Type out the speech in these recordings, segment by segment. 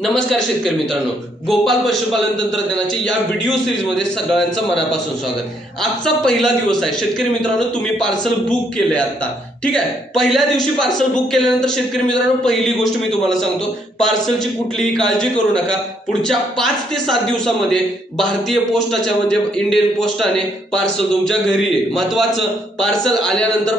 नमस्कार शेतकरी मित्रांनो. गोपाल पशुपालन तंत्रज्ञानाचे या व्हिडिओ सिरीजमध्ये सगळ्यांचं मनापासून स्वागत. आजचा पहिला दिवस आहे. शेतकरी मित्रांनो तुम्ही पार्सल बुक केले आता ठीक आहे. पहिल्या दिवशी पार्सल बुक केल्यानंतर शेतकरी मित्रांनो पहिली गोष्ट मी तुम्हाला सांगतो पार्सलची कुठलीही काळजी करू नका. पुढच्या पाच ते सात दिवसामध्ये भारतीय पोस्टाच्या म्हणजे इंडियन पोस्टाने पार्सल तुमच्या घरी येईल. महत्वाचं पार्सल आल्यानंतर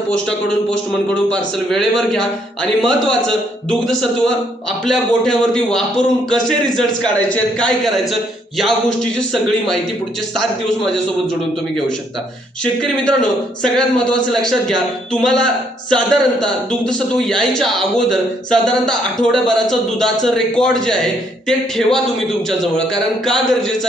पोस्टाकडून पोस्टमनकडून पार्सल वेळेवर घ्या. आणि महत्वाचं दुग्धसत्व आपल्या गोठ्यावरती वापरून कसे रिझल्ट काढायचे आहेत, काय करायचं या गोष्टीची सगळी माहिती पुढचे सात दिवस माझ्यासोबत जोडून तुम्ही घेऊ शकता. शेतकरी मित्रांनो सगळ्यात महत्वाचं लक्षात घ्या तुम्हाला साधारणतः दुग्धसत्व यायच्या अगोदर साधारणतः आठवड्याभराचं दुधाचं रेकॉर्ड जे आहे ते ठेवा तुम्ही तुमच्या जवळ. कारण का गरजेचं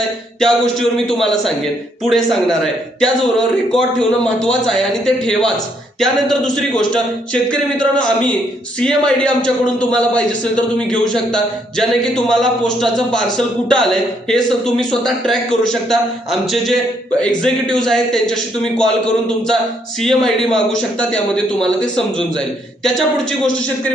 आहे? त्या गोष्टीवर मी तुम्हाला सांगेन. पुढे सांगणार आहे. त्याचबरोबर रेकॉर्ड ठेवणं महत्वाचं आहे आणि ते ठेवाच. त्यानंतर दुसरी गोष्ट शेतकरी मित्रांनो आम्ही सीएम आय डी आमच्याकडून तुम्हाला पाहिजे असेल तर तुम्ही घेऊ शकता ज्याने की तुम्हाला पोस्टाचं पार्सल कुठं आलंय हे तुम्ही स्वतः ट्रॅक करू शकता. आमचे जे एक्झिक्युटिव्ह आहेत त्यांच्याशी तुम्ही कॉल करून तुमचा सीएम आय डी मागू शकता त्यामध्ये तुम्हाला ते समजून जाईल. त्याच्या पुढची गोष्ट शेतकरी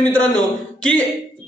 मित्रांनो की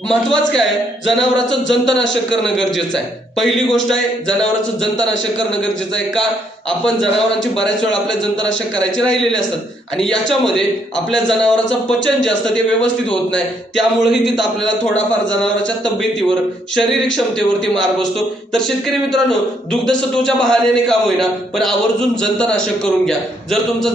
महत्वाचं काय? जनावराचं जंतनाशक करणं गरजेचं आहे. पहिली गोष्ट आहे जनावरांचं जंतनाशक करणं गरजेचं आहे. का? आपण जनावरांची बऱ्याच वेळा आपल्या जंतनाशक करायचे राहिलेले असतात. आणि याच्यामध्ये आपल्या जनावराचं पचन जे असतं ते व्यवस्थित होत नाही. त्यामुळेही तिथं आपल्याला थोडाफार जनावरांच्या तब्येतीवर शारीरिक क्षमतेवरती मार बसतो. तर शेतकरी मित्रांनो दुग्धसत्वच्या बहाण्याने का होईना पण आवर्जून जंतनाशक करून घ्या. जर तुमचं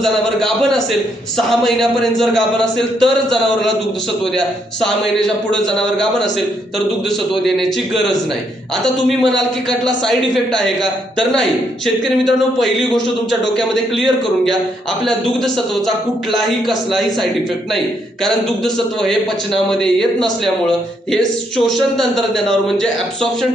जनावर गाभण असेल सहा महिन्यापर्यंत जर गाभण असेल तर जनावराला दुग्धसत्व द्या. सहा महिन्याच्या पुढे जनावर गाभण असेल तर दुग्धसत्व देण्याची गरज नाही. आता तुम्ही म्हणाल की कटला साईड इफेक्ट आहे का? तर नाही. शेतकरी मित्रांनो पहिली गोष्ट तुमच्या डोक्यामध्ये क्लिअर करून घ्या. आपल्या दुग्धसत्वाचा कुठलाही कसलाही साईड इफेक्ट नाही. कारण दुग्धसत्व हे पचनामध्ये येत नसल्यामुळं हे शोषण तंत्रज्ञानावर म्हणजे ऍब्सॉर्प्शन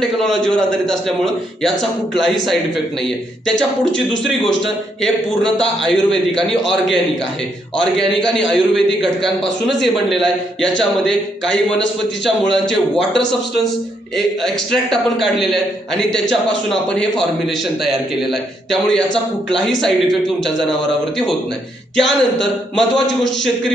टेक्नॉलॉजीवर आधारित असल्यामुळं याचा कुठलाही साईड इफेक्ट नाहीये. त्याच्या पुढची दुसरी गोष्ट हे पूर्णतः आयुर्वेदिक आणि ऑर्गॅनिक आहे. ऑर्गॅनिक आणि आयुर्वेदिक घटकांपासूनच हे बनलेलं आहे. याच्यामध्ये काही वनस्पतीच्या मुळांचे वॉटर सबस्टन्स एक्स्ट्रॅक्ट आपण काढलेले आहेत आणि त्याच्यापासून आपण हे फॉर्म्युलेशन तयार केलेलं आहे. त्यामुळे याचा कुठलाही साईड इफेक्ट तुमच्या जनावरावरती होत नाही. त्यानंतर महत्वाची गोष्ट शेतकरी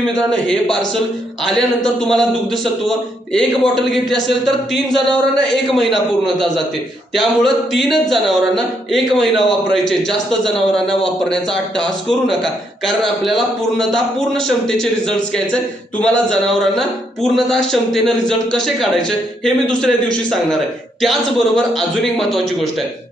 मित्रांनो हे पार्सल आल्यानंतर तुम्हाला दुग्धसत्व एक बॉटल घेतली असेल तर तीन जनावरांना एक महिना पूर्णता जाते. त्यामुळं तीनच जनावरांना एक महिना वापरायचे. जास्त जनावरांना वापरण्याचा अट्टहास करू नका. कारण आपल्याला पूर्णता पूर्ण क्षमतेचे रिझल्ट घ्यायचे तुम्हाला जनावरांना पूर्णता क्षमतेने रिझल्ट कसे काढायचे हे मी दुसऱ्या दिवशी सांगणार आहे. त्याचबरोबर अजून एक महत्वाची गोष्ट आहे.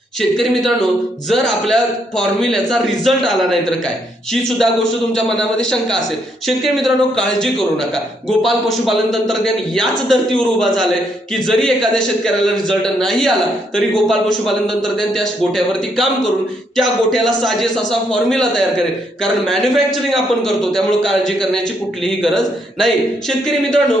शेतकरी मित्रांनो जर आपल्या फॉर्म्युल्याचा रिझल्ट आला नाही तर काय? ही सुद्धा गोष्ट तुमच्या मनामध्ये शंका असेल. शेतकरी मित्रांनो काळजी करू नका. गोपाल पशुपालन तंत्रज्ञान याच धर्तीवर उभा झालंय की जरी एखाद्या शेतकऱ्याला रिझल्ट नाही आला तरी गोपाल पशुपालन तंत्रज्ञान त्या गोठ्यावरती काम करून त्या गोठ्याला साजेस असा फॉर्म्युला तयार करेल. कारण मॅन्युफॅक्चरिंग आपण करतो त्यामुळे काळजी करण्याची कुठलीही गरज नाही. शेतकरी मित्रांनो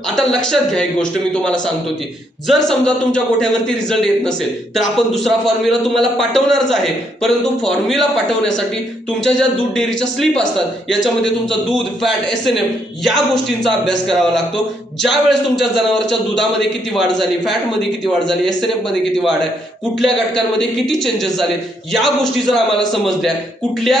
आता लक्षात घ्या एक गोष्ट मी तुम्हाला सांगतो ती. जर समजा तुमच्या गोठ्यावरती रिझल्ट येत नसेल तर आपण दुसरा फॉर्म्युला तुम्हाला पाठवणारच आहे. परंतु फॉर्म्युला पाठवण्यासाठी तुमच्या ज्या दूध डेअरीच्या स्लिप असतात याच्यामध्ये तुमचं दूध फॅट एस एन एम या गोष्टींचा अभ्यास करावा लागतो. ज्या वेळेस तुमच्या जनावरच्या दुधामध्ये किती वाढ झाली फॅटमध्ये किती वाढ झाली एस एन एफमध्ये किती वाढ आहे कुठल्या घटकांमध्ये किती चेंजेस झाले या गोष्टी जर आम्हाला समजल्या कुठल्या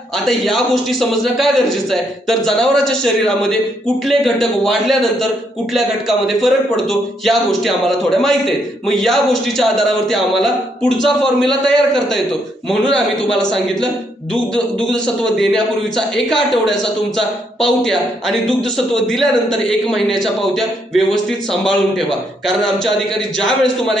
आता या गोष्टी समजणं काय गरजेचं आहे? तर जनावरांच्या शरीरामध्ये कुठले घटक वाढल्यानंतर कुठल्या घटकामध्ये फरक पडतो या गोष्टी आम्हाला थोड्या माहिती आहेत. मग या गोष्टीच्या आधारावरती आम्हाला पुढचा फॉर्म्युला तयार करता येतो. म्हणून आम्ही तुम्हाला सांगितलं दुग्ध दुग्धसत्व देण्यापूर्वीचा एका आठवड्याचा तुमचा पावत्या आणि दुग्धसत्व दिल्यानंतर एक महिन्याच्या पावत्या व्यवस्थित सांभाळून ठेवा. कारण आमच्या अधिकारी ज्या वेळेस तुम्हाला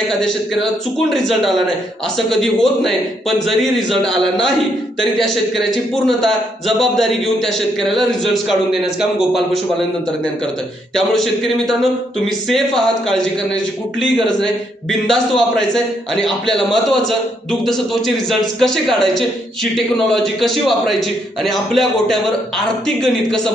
एखाद्या शेतकऱ्याला चुकून रिझल्ट आला नाही असं कधी होत नाही. पण जरी रिझल्ट आला नाही तरी त्या शेतकऱ्याची पूर्णतः जबाबदारी घेऊन त्या शेतकऱ्याला रिझल्ट काढून देण्याचं काम गोपाल पशुपालन तंत्रज्ञान करतं. त्यामुळे शेतकरी मित्रांनो तुम्ही सेफ आहात काळजी करण्याची कुठलीही गरज नाही. बिंदास्त वापरायचंय आणि आपल्याला महत्वाचं दुग्धसत्वाचे रिझल्ट कसे काढायचे ही टेक्नॉलॉजी कशी वापरायची आणि आपल्या गोट्यावर आर्थिक गणित कसं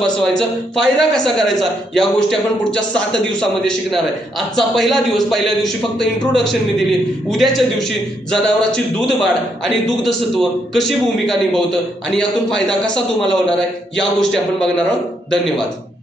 बसवायचं फायदा कसा करायचा या गोष्टी आपण पुढच्या सात दिवसामध्ये शिकणार आहे. आजचा पहिला दिवस पहिल्या दिवशी फक्त इंट्रोडक्शन मी दिली. उद्याच्या दिवशी जनावरांची दूध वाढ आणि दुग्धसत्व कशी भूमिका निभावतं आणि यातून फायदा कसा तुम्हाला होणार आहे? या गोष्टी आपण बघणार आहोत. धन्यवाद.